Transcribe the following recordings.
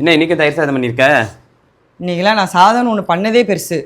என்ன இன்னைக்கு தயிர் சாதம் பண்ணியிருக்க இன்னைக்கெல்லாம் நான் சாதனம் ஒன்று பண்ணதே பெருசு.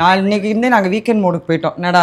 நாள் இன்னைக்கு இருந்தே நாங்கள் வீக்கெண்ட் மோடுக்கு போயிட்டோம். என்னடா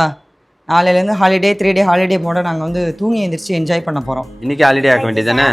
நாளையிலேருந்து ஹாலிடே த்ரீ டே ஹாலிடே மோட நாங்கள் வந்து தூங்கி எந்திரிச்சு என்ஜாய் பண்ண போகிறோம் இன்னைக்கு ஹாலிடே ஆக்க வேண்டியதானே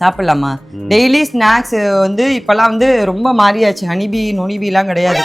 சாப்பிடலாமா? டெய்லி ஸ்நாக்ஸ் வந்து இப்போல்லாம் வந்து ரொம்ப மாறியாச்சு. ஹனிபி நொனிபிலாம் கிடையாது.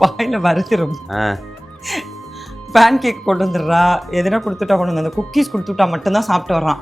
வாயில் வருது ரொம்ப ஆ. பேன் கேக் கொண்டு வந்துடுறா. எதுனா கொடுத்துட்டா கொண்டு வந்து அந்த குக்கீஸ் கொடுத்துட்டா மட்டும்தான் சாப்பிட்டு வர்றான்.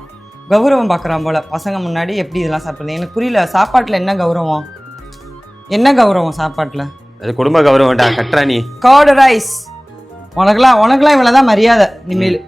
கௌரவம் பார்க்குறான் போல. பசங்க முன்னாடி எப்படி இதெல்லாம் சாப்பிடுறது? எனக்கு புரியல சாப்பாட்டில் என்ன கௌரவம்? என்ன கௌரவம் சாப்பாட்டில்? அது குடும்ப கௌரவம்டா நீ. Curd rice. உனக்குலாம் உனக்குலாம் இவ்வளோ தான் மரியாதை இனிமேல்.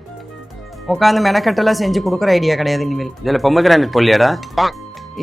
உட்காந்து மெனக்கட்டெல்லாம் செஞ்சு கொடுக்குற ஐடியா கிடையாது இனிமேல். இதில் பொம்மக்ரானட் போடலையாடா?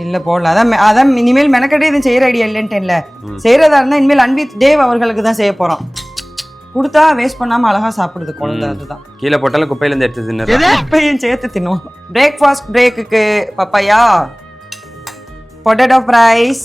இல்லை போடல. அதான் அதான் இனிமேல் மெனக்கட்டே எதுவும் செய்கிற ஐடியா இல்லைன்ட்டேன்ல. செய்கிறதா இருந்தால் இனிமேல் அன்வித் தேவ் அவர்களுக்கு தான் செய்ய போகிறோம் கொடுத்தா வேஸ்ட் பண்ணாமல் அழகாக சாப்பிடுது குழந்தை அதுதான். கீழே போட்டாலும் குப்பையிலேருந்து எடுத்து தின்னு இப்பயும் சேர்த்து தின்னுவோம். பிரேக்ஃபாஸ்ட் பிரேக்குக்கு பப்பாயா பொட்டேட்டோ ஃப்ரைஸ்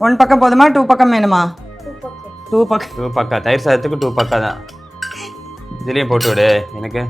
ஒன் பக்கம் போதுமா? டூ பக்கம் வேணுமா? டூ பக்கம். டூ பக்கா? தயிர் சாதத்துக்கு டூ பக்கா தான். இதுலேயும் போட்டு விடு எனக்கு.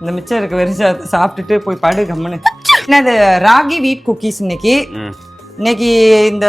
இந்த மிச்சம் இருக்க வெறும் சாப்பிட்டுட்டு போய் படு கம்முன்னு என்னது ராகி வீட் குக்கீஸ் இன்னைக்கு. ம். இன்னைக்கு இந்த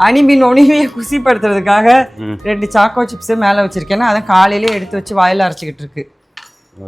அனிமின் ஒனிமையை குசிப்படுத்துறதுக்காக. ரெண்டு சாக்கோ சிப்ஸ் மேலே வச்சிருக்கேன்னா அதை காலையிலே எடுத்து வச்சு வாயில அரைச்சிக்கிட்டு இருக்கு.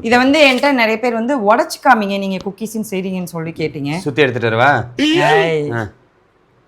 இதை வந்து என்கிட்ட நிறைய பேர் வந்து உடச்சு காமிங்க. நீங்க குக்கீஸ்ன்னு செய்றீங்கன்னு சொல்லி கேட்டீங்க. சுற்றி எடுத்துட்டு வரவா? ஏய், ஆ.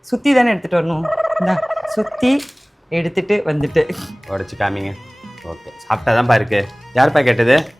சுத்தி தானே எடுத்துட்டு வரணும். சுத்தி எடுத்துட்டு வந்துட்டு. உடச்சி காமிங்க. ஓகே. சாப்பிட்டா தான்ப்பா இருக்கு. யாருப்பா கேட்டது?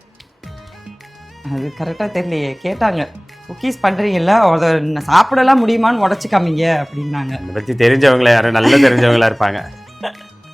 அது கரெக்டாக தெரியலையே. கேட்டாங்க. குக்கீஸ் பண்றீங்கல்ல அதை நான் சாப்பிடலாம் முடியுமான்னு உடச்சு காமிங்க அப்படின்னாங்க. அதை பற்றி தெரிஞ்சவங்கள யாரும் நல்ல தெரிஞ்சவங்களா இருப்பாங்க.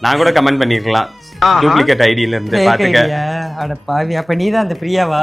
நான் கூட கமெண்ட் பண்ணிருக்கலாம். டூப்ளிகேட் ஐடியில இருந்து பேக்கடியா அட பாவி அப்ப நீ தான் அந்த பிரியாவா?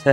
சே.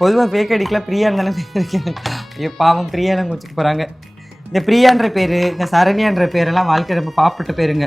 பொதுவாக பேக்கடிக்கெலாம் பிரியான்னு தானே பேர் வைக்கிறாங்க ஐயோ பாவம் பிரியாலாம் குச்சிக்க போகிறாங்க இந்த பிரியான்ற பேர் இந்த சரண்யான்ற பேரெல்லாம் வாழ்க்கை ரொம்ப பாப்பட்ட பேருங்க.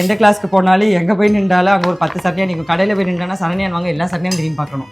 எந்த கிளாஸ்க்கு போனாலும் எங்கே போய் நின்றாலும் அங்கே ஒரு பத்து சரணியா நீங்கள் கடையில் போய் நின்றானா சரணியான் வாங்க எல்லா சரணியும் திரும்பி பார்க்கணும்.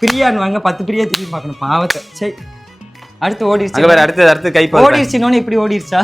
பிரியான்னு வாங்க பத்து பிரியா திரும்பி பார்க்கணும் பாவத்தை. சரி அடுத்து ஓடிடுச்சு வேற அடுத்து அடுத்து கை போடுறேன் ஓடிடுச்சுனோன்னு இப்படி ஓடிடுச்சா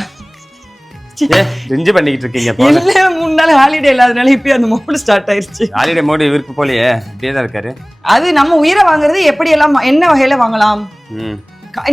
ஏ ரிஞ்சு பண்ணிக்கிட்டு இருக்கீங்க இல்லை மூணு நாள் ஹாலிடே இல்லாதனால இப்பயும் அந்த மோடு ஸ்டார்ட் ஆயிடுச்சு ஹாலிடே மோடு இவருக்கு போலையே இப்படியே தான் இருக்காரு. அது நம்ம உயிரை வாங்குறது எப்படி எல்லாம் என்ன வகையில வாங்கலாம்?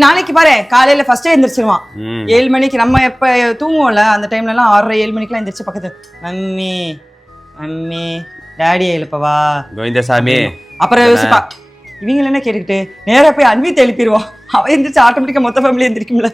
நாளைக்கு பாரு காலையில ஃபர்ஸ்டே எந்திரிச்சிருவான். ஏழு மணிக்கு நம்ம எப்ப தூங்குவோம்ல அந்த டைம்ல எல்லாம் ஆறரை ஏழு மணிக்கெல்லாம் எந்திரிச்சு பக்கத்து மம்மி மம்மி டேடி எழுப்பவா? கோவிந்தசாமி. அப்புறம் யோசிப்பா இவங்க என்ன கேட்டுக்கிட்டு? நேரா போய் அன்வித் எழுப்பிடுவோம் அவ எந்திரிச்சு ஆட்டோமேட்டிக்காக மொத்த ஃபேமிலி எந்திரிக்கும்ல.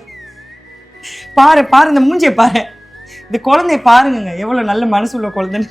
பாரு பாரு இந்த மூஞ்சியை பாரு. இந்த குழந்தைய பாருங்க எவ்வளவு நல்ல மனசு உள்ள குழந்தைன்னு.